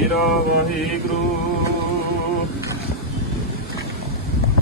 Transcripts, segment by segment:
ਮੇਰਾ ਵਾਹਿਗੁਰੂ।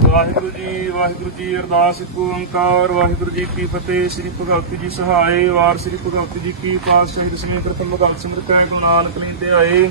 ਵਾਹਿਗੁਰੂ ਜੀ ਵਾਹਿਗੁਰੂ ਜੀ ਅਰਦਾਸ, ਇੱਕ ਓੰਕਾਰ, ਵਾਹਿਗੁਰੂ ਜੀ ਕੀ ਫਤਿਹ, ਸ੍ਰੀ ਭਗਵਤੀ ਜੀ ਸਹਾਏ, ਵਾਰ ਸ੍ਰੀ ਭਗਵਤੀ ਜੀ ਕੀ ਪਾਤਸ਼ਾਹੀ ਦਸਵੇਂ ਪ੍ਰਥਮ ਭਗਵਤ ਸਿਮਰਤ ਹੈ, ਗੁਰੂ ਨਾਨਕ ਲਈ ਤੇ ਆਏ।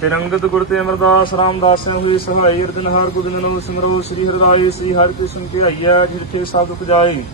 ਤੇ ਗੁਰ ਤੇ ਅਮਰਦਾਸ, ਰਾਮਦਾਸ ਹੋਈ ਸਹਾਈ ਅਰਜਨ ਹਰ ਗੋਬਿੰਦ ਨੂੰ ਸਿਮਰੋ, ਸ੍ਰੀ ਹਰਿ ਸ੍ਰੀ ਹਰਿ ਕ੍ਰਿਸ਼ਨ ਧਿਆਈਐ ਜਿਰਥੇ ਸਭ ਦੁਖ ਜਾਏ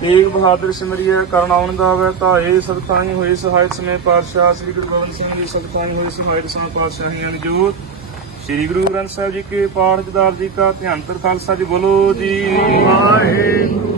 ਤੇਗ ਬਹਾਦਰ ਸਿਮਰਿਐ ਕਰਣ ਦਾ ਵੈ ਧਾਏ ਸਤਤਾਈ ਹੋਏ ਸਹਾਇਤ ਸਮੇਂ ਪਾਤਸ਼ਾਹ ਸ੍ਰੀ ਗੁਰੂ ਗੋਬਿੰਦ ਸਿੰਘ ਜੀ ਸਤਤਾਈ ਹੋਏ ਸਹਾਇਤ ਸਮੇਂ ਪਾਤਸ਼ਾਹੀਆਂ ਦੀ ਜੋਤ ਸ੍ਰੀ ਗੁਰੂ ਗ੍ਰੰਥ ਸਾਹਿਬ ਜੀ ਕੇ ਪਾਠ ਜਦਾਰ ਜੀ ਕਾ ਧਿਆਨ ਖਾਲਸਾ ਜੀ ਬੋਲੋ ਜੀ। ਵਾਹਿਗੁਰੂ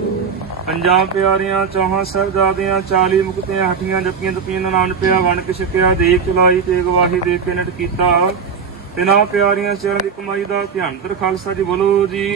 ਪੰਜਾਬ ਪਿਆਰੀਆਂ, ਚੌਹਾਂ ਸਾਹਿਬਜ਼ਾਦਿਆਂ 40 ਮੁਕਤਿਆਂ, ਹਟੀਆਂ, ਜਪੀਆਂ ਤਪੀਆਂ ਨਾਨ ਪਿਆ ਵਣ ਕੇ ਛਕਿਆ, ਦੇਖ ਚਲਾਈ ਤੇ ਗਵਾਹੀ ਦੇ ਕੇ ਨਟ ਕੀਤਾ। ਤਿਨਾ ਪਿਆਰੀਆਂ ਚਰਨ ਦੀ ਕਮਾਈ ਦਾ ਧਿਆਨ ਖਾਲਸਾ ਜੀ ਬੋਲੋ ਜੀ।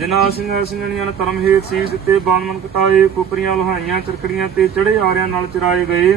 ਜਿਨਾ ਸਿੰਘਾਂ ਸਿੰਘਣੀਆਂ ਨੇ ਹੇਤ ਸੀਸ ਦਿੱਤੇ ਬਾਨਮਨ ਕਟਾਏ ਕੁਪਰੀਆਂ ਲਹਾਈਆਂ ਚਰਕੜੀਆਂ ਤੇ ਚੜੇ ਆਰਿਆਂ ਨਾਲ ਚਰਾਏ ਗਏ।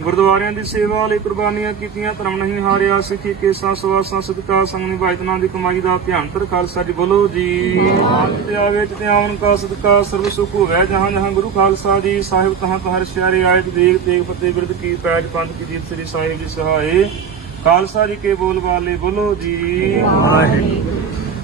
ਗੁਰਦੁਆਰਿਆਂ ਦੀ ਸੇਵਾ ਲਈ ਕੁਰਬਾਨੀਆਂ ਕੀਤੀਆਂ, ਧਰਮ ਨਹੀਂ ਹਾਰਿਆ, ਸਿੱਖੀ, ਕੇਸਾਂ, ਸਵਾਸਾਂ, ਸਦਕਾ, ਸੰਗ ਨਿਭਾਇਤਨਾ ਦੀ ਕਮਾਈ ਦਾ ਧਿਆਨ ਤਰ ਖਾਲਸਾ ਜੀ ਬੋਲੋ ਜੀ। ਤੇ ਆਵੇ ਤੇ ਆਉਣ ਕਾ ਸਦਕਾ, ਸਰਬ ਸੁਖ ਹੋਵੇ, ਜਹਾਂ ਜਹਾਂ ਗੁਰੂ ਖਾਲਸਾ ਜੀ ਸਾਹਿਬ ਤਹਾਂ ਤਹਰ ਸ਼ਿਆਰੇ ਆਇਤ ਦੇਖ ਤੇਗ ਫਤਿਹ ਬਿਰਦ ਕੀ ਪੈਜ ਪੰਥ ਕੀ ਦੀਪ ਸ੍ਰੀ ਸਾਹਿਬ ਜੀ ਸਹਾਏ। ਖਾਲਸਾ ਜੀ ਕੇ ਬੋਲ ਬਾਲੇ ਬੋਲੋ ਜੀ।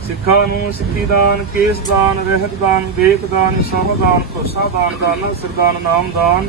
ਸਿੱਖਾਂ ਨੂੰ ਸਿੱਖੀ ਦਾਨ, ਕੇਸ ਦਾਨ, ਰਹਿਤ ਦਾਨ, ਵੇਖ ਦਾਨ ਸਹੁ ਦਾਨ, ਭਰਸਾ ਦਾਨ ਦਾਨ ਸਿਰਦਾਨ, ਨਾਮ ਦਾਨ।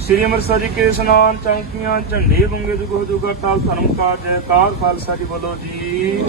ਸ੍ਰੀ ਅੰਮ੍ਰਿਤਸਰ ਜੀ ਕੇ ਇਸ਼ਨਾਨ ਚੌਂਕੀਆਂ, ਝੰਡੇ ਗੁੰਗੇ ਜੁਗੋ ਜੁਗਾ ਟਾਲ ਧਰਮ ਕਾ ਜੈਕਾਰ ਖਾਲਸਾ ਜੀ ਬੋਲੋ ਜੀ।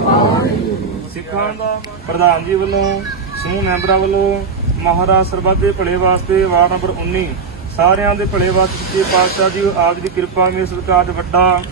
ਸਿੱਖਾਂ ਦਾ ਪ੍ਰਧਾਨ ਜੀ ਵੱਲੋਂ, ਸਮੂਹ ਮੈਂਬਰਾਂ ਵੱਲੋਂ, ਮਹਾਰਾਜ ਸਰਬੱਤ ਦੇ ਭਲੇ ਵਾਸਤੇ ਵਾਰਡ ਨੰਬਰ 19 ਸਾਰਿਆਂ ਦੇ ਭਲੇ ਵਾਸਤੇ ਸੱਚੇ ਪਾਤਸ਼ਾਹ ਜੀ, ਆਪ ਦੀ ਕਿਰਪਾ ਮੇ ਸਰਕਾਰ ਦੇ ਵੱਡਾ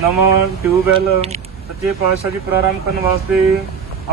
ਨਵਾਂ ਟਿਊਬਵੈਲ ਸੱਚੇ ਪਾਤਸ਼ਾਹ ਜੀ ਪ੍ਰਾਰੰਭ ਕਰਨ ਵਾਸਤੇ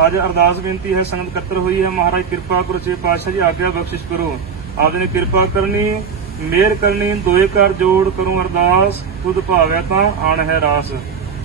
ਅੱਜ ਅਰਦਾਸ ਬੇਨਤੀ ਹੈ, ਸੰਗਤ ਇਕੱਤਰ ਹੋਈ ਹੈ। ਮਹਾਰਾਜ, ਕਿਰਪਾ ਕਰੋ ਸੱਚੇ ਪਾਤਸ਼ਾਹ ਜੀ, ਆਗਿਆ ਬਖਸ਼ਿਸ਼ ਕਰੋ। ਆਪ ਨੇ ਕਿਰਪਾ ਕਰਨੀ, ਮਿਹਰ ਕਰਨੀ, ਦੋਏ ਕਰ ਜੋੜ ਕਰੂੰ ਅਰਦਾਸ। ਤੁਧ ਭਾਵੈ ਤਾਂ ਆਣ ਹੈ ਰਾਸ।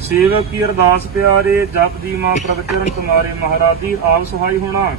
ਸੇਵਕ ਕੀ ਅਰਦਾਸ ਪਿਆਰੇ, ਜਪ ਦੀ ਮਾਂ ਪ੍ਰਗਟਰਨ ਤੁਮਾਰੇ ਮਹਾਰਾਜ ਦੀ ਆਪ ਸਹਾਈ ਹੋਣਾ।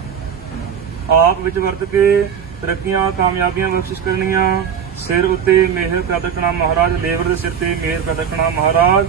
ਆਪ ਵਿੱਚ ਵਰਤ ਕੇ ਤਰੱਕੀਆਂ, ਕਾਮਯਾਬੀਆਂ ਬਖਸ਼ਿਸ਼ ਕਰਨੀਆਂ। ਸਿਰ ਉੱਤੇ ਮਿਹਰ ਪ੍ਰਦਕਣਾ ਮਹਾਰਾਜ ਲੇਵਰ ਦੇ ਸਿਰ ਤੇ ਮਿਹਰ ਪ੍ਰਦਕਣਾ ਮਹਾਰਾਜ,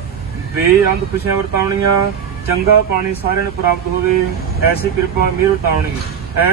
ਬੇਅੰਤ ਖੁਸ਼ੀਆਂ ਵਰਤਾਉਣੀਆਂ। ਚੰਗਾ ਪਾਣੀ ਸਾਰਿਆਂ ਨੂੰ ਪ੍ਰਾਪਤ ਹੋਵੇ, ਐਸੀ ਕਿਰਪਾ ਮਿਹਰ ਵਰਤਾਉਣੀ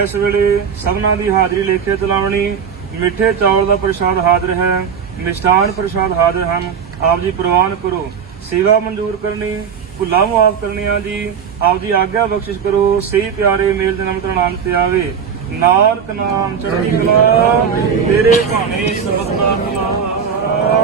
ਇਸ ਵੇਲੇ ਸਭਨਾਂ ਦੀ ਹਾਜ਼ਰੀ ਲੇਖੇ ਚਲਾਉਣੀ, ਮਿੱਠੇ ਚੌਲ ਦਾ ਪ੍ਰਸ਼ਾਦ ਹਾਜ਼ਰ ਹੈ ਮਿਸ਼ਟਾਨ ਪ੍ਰਸ਼ਾਦ ਹਾਜ਼ਰ ਹਨ, ਆਪ ਜੀ ਪ੍ਰਵਾਨ ਕਰੋ। ਸੇਵਾ ਮਨਜ਼ੂਰ ਕਰਨੀ ਭੁੱਲਾ ਮੁਆਫ ਕਰਨੀਆਂ ਜੀ, ਆਪ ਦੀ ਆਗਿਆ ਬਖਸ਼ਿਸ਼ ਕਰੋ, ਸਹੀ ਪਿਆਰੇ ਮੇਲ ਦੇ ਨਾਮ ਤੇਰਾ ਨਾਮ ਤੇ ਆਵੇ। ਨਾਨਕ ਨਾਮ ਚੜ੍ਹਦੀ ਕਲਾ, ਤੇਰੇ ਭਾਣੇ ਸਰਬਤ ਦਾ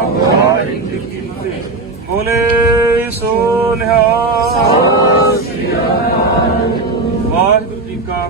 ਵਾਹਿਗੁਰੂ ਜੀ ਕੀ ਫਤਿਹ। ਬੋਲੇ ਸੋ ਨਿਹਾਲ।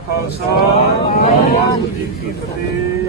ਖਾਲਸਾ ਵਾਹਿਗੁਰੂ ਜੀ ਕੀ ਫਤਿਹ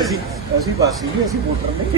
ਅਸੀਂ ਅਸੀਂ ਬਾਸੀ ਨਹੀਂ ਅਸੀਂ ਵੋਟਰ ਨਹੀਂ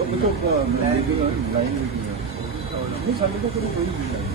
ਉਹ ਤਾਂ ਮੇਰੀ ਲਾਈਨ ਨਹੀਂ ਸਾਡੇ ਕੋਲ ਕੋਈ ਨਹੀਂ ਲਾਈਨ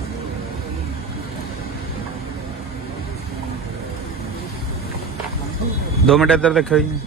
ਦੋ ਮਿੰਟ ਇੱਧਰ ਦੇਖੋ ਜੀ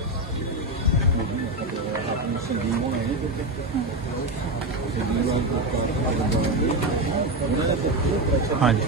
ਹਾਂਜੀ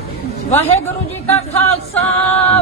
ਵਾਹਿਗੁਰੂ ਜੀ ਕਾ ਖਾਲਸਾ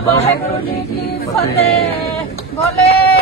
ਵਾਹਿਗੁਰੂ ਜੀ ਕੀ ਫਤਿਹ ਬੋਲੇ ਸੋਨਿਆ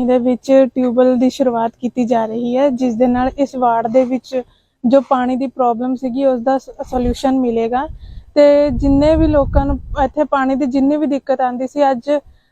ਇਹਦੇ ਵਿੱਚ ਟਿਊਬਲ ਦੀ ਸ਼ੁਰੂਆਤ ਕੀਤੀ ਜਾ ਰਹੀ ਹੈ, ਜਿਸ ਦੇ ਨਾਲ ਇਸ ਵਾਰਡ ਦੇ ਵਿੱਚ ਜੋ ਪਾਣੀ ਦੀ ਪ੍ਰੋਬਲਮ ਸੀਗੀ ਉਸ ਦਾ ਸੋਲੂਸ਼ਨ ਮਿਲੇਗਾ। ਤੇ ਜਿੰਨੇ ਵੀ ਲੋਕਾਂ ਨੂੰ ਇੱਥੇ ਪਾਣੀ ਦੀ ਜਿੰਨੀ ਵੀ ਦਿੱਕਤ ਆਂਦੀ ਸੀ, ਅੱਜ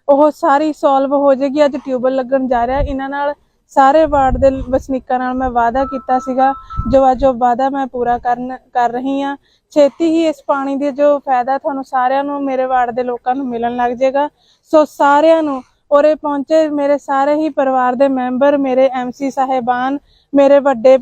ਉਹ ਸਾਰੀ ਸੋਲਵ ਹੋ ਜਾਏਗੀ, ਅੱਜ ਟਿਊਬਲ ਲੱਗਣ ਜਾ ਰਿਹਾ ਇਹਨਾਂ ਨਾਲ ਸਾਰੇ ਵਾਰਡ ਦੇ ਵਸਨੀਕਾਂ ਨਾਲ ਮੈਂ ਵਾਅਦਾ ਕੀਤਾ ਸੀਗਾ, ਜੋ ਅੱਜ ਉਹ ਵਾਅਦਾ ਮੈਂ ਪੂਰਾ ਕਰਨ, ਕਰ ਰਹੀ ਹਾਂ। ਛੇਤੀ ਹੀ ਇਸ ਪਾਣੀ ਦੇ ਜੋ ਫਾਇਦਾ ਤੁਹਾਨੂੰ ਸਾਰਿਆਂ ਨੂੰ, ਮੇਰੇ ਵਾਰਡ ਦੇ ਲੋਕਾਂ ਨੂੰ ਮਿਲਣ ਲੱਗ ਜਾਏਗਾ। ਸੋ ਸਾਰਿਆਂ ਨੂੰ ਉਰੇ ਪਹੁੰਚੇ ਮੇਰੇ ਸਾਰੇ ਹੀ ਪਰਿਵਾਰ ਦੇ ਮੈਂਬਰ ਮੇਰੇ ਐਮਸੀ ਸਾਹਿਬਾਨ ਮੇਰੇ ਵੱਡੇ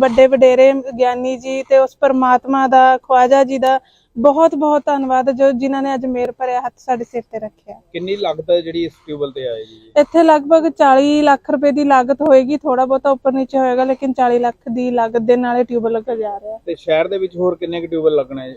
ਵੱਡੇ ਵਡੇਰੇ ਗਿਆਨੀ ਜੀ ਤੇ ਉਸ ਪਰਮਾਤਮਾ ਦਾ ਖਵਾਜਾ ਜੀ ਦਾ ਬਹੁਤ ਬਹੁਤ ਧੰਨਵਾਦ ਜੋ ਜਿਨ੍ਹਾਂ ਨੇ ਅੱਜ ਮੇਰ ਭਰਿਆ ਹੱਥ ਸਾਡੇ ਸਿਰ ਤੇ ਰੱਖਿਆ। ਕਿੰਨੀ ਲਾਗਤ ਹੈ ਜਿਹੜੀ ਇਸ ਟਿਊਬਲ ਤੇ ਆਏਗੀ ਜੀ? ਇੱਥੇ ਲਗਭਗ 40 ਲੱਖ ਰੁਪਏ ਦੀ ਲਾਗਤ ਹੋਏਗੀ ਥੋੜਾ ਬਹੁਤਾ ਉੱਪਰ ਨੀਚੇ ਹੋਏਗਾ ਲੇਕਿਨ 40 ਲੱਖ ਦੀ ਲਾਗਤ ਦੇ ਨਾਲ ਇਹ ਟਿਊਬਲ ਲੱਗਿਆ ਜਾ ਰਿਹਾ। ਤੇ ਸ਼ਹਿਰ ਦੇ ਵਿੱਚ ਹੋਰ ਕਿੰਨੇ ਕੁ ਟਿਊਬਲ ਲੱਗਣੇ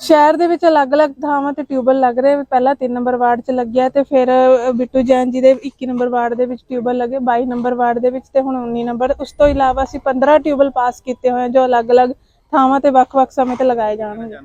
ਸ਼ਹਿਰ ਦੇ ਵਿੱਚ ਅਲੱਗ-ਅਲੱਗ ਥਾਵਾਂ ਤੇ ਟਿਊਬਲ ਲੱਗ ਰਹੇ ਪਹਿਲਾਂ 3 ਨੰਬਰ ਵਾਰਡ 'ਚ ਲੱਗਿਆ ਤੇ ਫਿਰ ਬਿੱਟੂ ਜੈਨ ਜੀ ਦੇ 21 ਨੰਬਰ ਵਾਰਡ ਦੇ ਵਿੱਚ ਟਿਊਬਲ ਲੱਗੇ 22 ਨੰਬਰ ਵਾਰਡ ਦੇ ਵਿੱਚ ਤੇ ਹੁਣ 19 ਨੰਬਰ। ਉਸ ਤੋਂ ਇਲਾਵਾ ਅਸੀਂ 15 ਟਿਊਬਲ ਪਾਸ ਕੀਤੇ ਹੋਏ ਜੋ ਅਲੱਗ-ਅਲੱਗ ਥਾਵਾਂ ਤੇ ਵੱਖ-ਵੱਖ ਸਮੇਂ ਤੇ ਲਗਾਏ ਜਾਣਗੇ।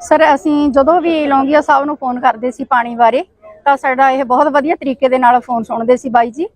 ਸਰ, ਅਸੀਂ ਜਦੋਂ ਵੀ ਲੌਂਗੀਆ ਸਾਹਿਬ ਨੂੰ ਫੋਨ ਕਰਦੇ ਸੀ ਪਾਣੀ ਬਾਰੇ, ਤਾਂ ਸਾਡਾ ਇਹ ਬਹੁਤ ਵਧੀਆ ਤਰੀਕੇ ਦੇ ਨਾਲ ਫੋਨ ਸੁਣਦੇ ਸੀ ਬਾਈ ਜੀ।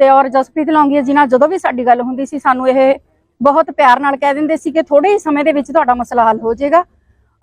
ਤੇ ਔਰ ਜਸਪ੍ਰੀਤ ਲੌਂਗੀਆ ਜੀ ਨਾਲ ਜਦੋਂ ਵੀ ਸਾਡੀ ਗੱਲ ਹੁੰਦੀ ਸੀ, ਸਾਨੂੰ ਇਹ ਬਹੁਤ ਪਿਆਰ ਨਾਲ ਕਹਿ ਦਿੰਦੇ ਸੀ ਕਿ ਥੋੜੇ ਹੀ ਸਮੇਂ ਦੇ ਵਿੱਚ ਤੁਹਾਡਾ ਮਸਲਾ ਹੱਲ ਹੋ ਜਾਏਗਾ।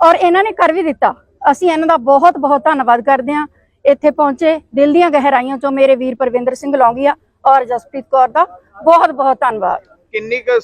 ਔਰ ਇਹਨਾਂ ਨੇ ਕਰ ਵੀ ਦਿੱਤਾ। ਅਸੀਂ ਇਹਨਾਂ ਦਾ ਬਹੁਤ ਬਹੁਤ ਧੰਨਵਾਦ ਕਰਦੇ ਹਾਂ। ਇੱਥੇ ਪਹੁੰਚੇ ਦਿਲ ਦੀਆਂ ਗਹਿਰਾਈਆਂ ਚੋਂ ਮੇਰੇ ਵੀਰ ਪਰਵਿੰਦਰ ਸਿੰਘ ਲੌਂਗੀਆ ਔਰ ਜਸਪ੍ਰੀਤ ਕੌਰ ਦਾ ਬਹੁਤ ਬਹੁਤ ਧੰਨਵਾਦ। ਕਿੰਨੀ ਕੁ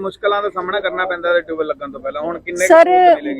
ਮੁਸ਼ਕਲਾਂ ਦਾ ਸਾਹਮਣਾ ਕਰਨਾ ਪੈਂਦਾ ਟਿਊਬਲ ਲੱਗਣ ਤੋਂ ਪਹਿਲਾਂ? ਹੁਣ ਕਿੰਨੇ ਸਰ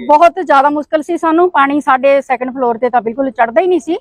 ਬਹੁਤ ਜ਼ਿਆਦਾ ਮੁਸ਼ਕਲ ਸੀ ਸਾਨੂੰ। ਪਾਣੀ ਸਾਡੇ ਸੈਕੰਡ ਫਲੋਰ ਤੇ ਤਾਂ ਬਿਲਕੁਲ ਚੜਦਾ ਹੀ ਨਹੀਂ ਸੀ।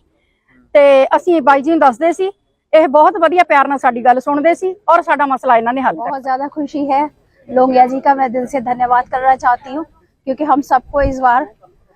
ਤੇ ਅਸੀਂ ਬਾਈ ਜੀ ਨੂੰ ਦੱਸਦੇ ਸੀ ਇਹ ਬਹੁਤ ਵਧੀਆ ਪਿਆਰ ਨਾਲ ਸਾਡੀ ਗੱਲ ਸੁਣਦੇ ਸੀ ਔਰ ਸਾਡਾ ਮਸਲਾ ਇਹਨਾਂ ਨੇ ਹੱਲ ਕੀਤਾ ਬਹੁਤ ਜ਼ਿਆਦਾ ਖੁਸ਼ੀ ਹੈ। ਲੋਗਿਆ ਜੀ ਦਾ ਮੈਂ ਦਿਲ ਸੇ ਧੰਨਵਾਦ ਕਰਨਾ ਚਾਹਤੀ ਹੂੰ। क्योंकि हम सबको इस बार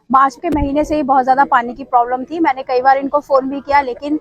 मार्च के महीने से ही बहुत ज़्यादा पानी की प्रॉब्लम थी। मैंने कई बार इनको फ़ोन भी किया, लेकिन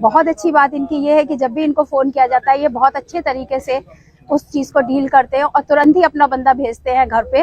बहुत अच्छी बात इनकी ये है कि जब भी इनको फ़ोन किया जाता है, ये बहुत अच्छे तरीके से उस चीज़ को डील करते हैं और तुरंत ही अपना बंदा भेजते हैं घर पे।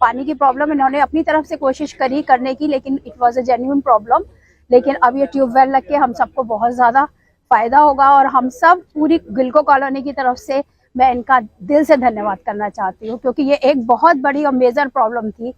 पानी की प्रॉब्लम इन्होंने अपनी तरफ़ से कोशिश करी करने की, लेकिन it was a genuine problem लेकिन अब ये ट्यूबवेल लग के हम सबको बहुत ज़्यादा फ़ायदा होगा और हम सब पूरी गिलको कॉलोनी की तरफ़ से मैं इनका दिल से धन्यवाद करना चाहती हूँ क्योंकि ये एक बहुत बड़ी और मेजर प्रॉब्लम थी